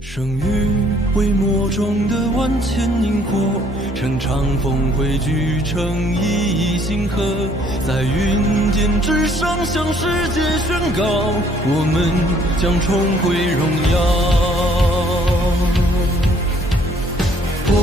生于微末中的万千萤火，乘长风汇聚成一亿星河，在云间之上向世界宣告，我们将重回荣耀。拨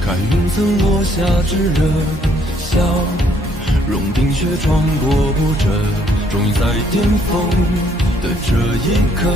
开云层落下炙热笑，融冰雪穿过波折，终于在巅峰的这一刻。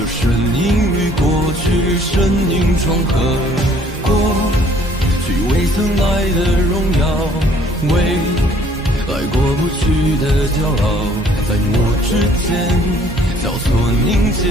有身影与过去身影重合，过去未曾来的荣耀，未来过不去的骄傲，在我之间交错凝结，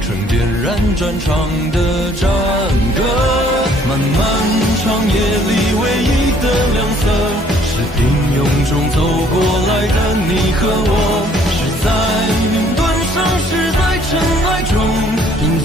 成点燃战场的战歌。漫漫长夜里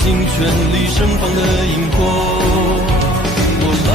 尽全力盛放的萤火，我来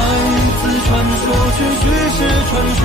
自传说，却续写传说，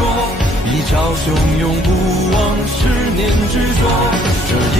一朝汹涌不忘十年执着。这一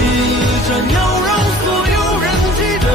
战要让所有人记得，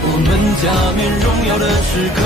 我们加冕荣耀的时刻。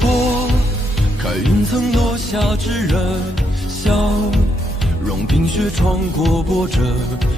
拨开云层落下炙热笑。用冰雪穿过波折，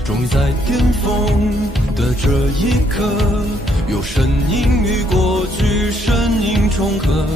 终于在巅峰的这一刻，有身影与过去身影重合。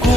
过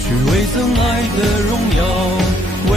去未曾爱的荣耀，未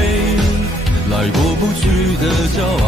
来过不去的骄傲，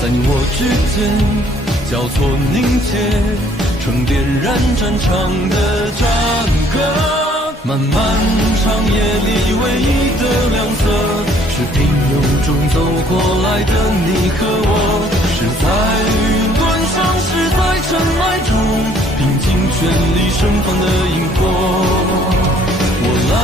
在你我之间交错凝结，成点燃战场的战歌。漫漫长夜里唯一的亮色。是平中走过来的你和我，是在云端上，是在尘埃中，拼尽全力盛放的萤火。我来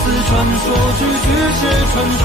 自传说，句句写传说，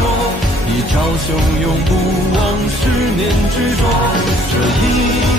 一朝汹涌不忘十年执着。这一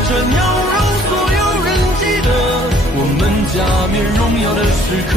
战要让所有人记得，我们加冕荣耀的时刻。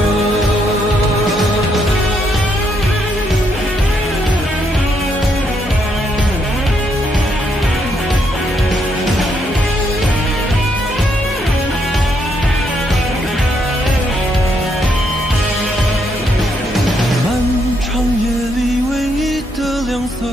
色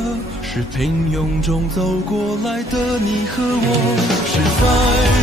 是平庸中走过来的你和我，是在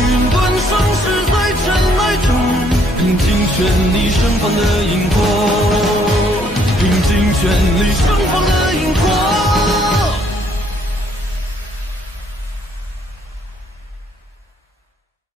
云端上，是在尘埃中，拼尽全力盛放的萤火，拼尽全力盛放的萤火。